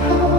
Thank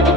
you.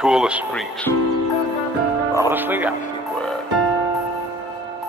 Cola Springs. Honestly, I think we're,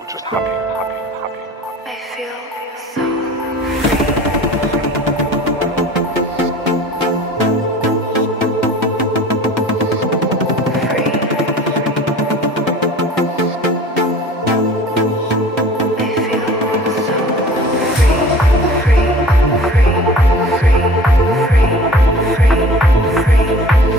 we're just happy, happy, happy. I feel.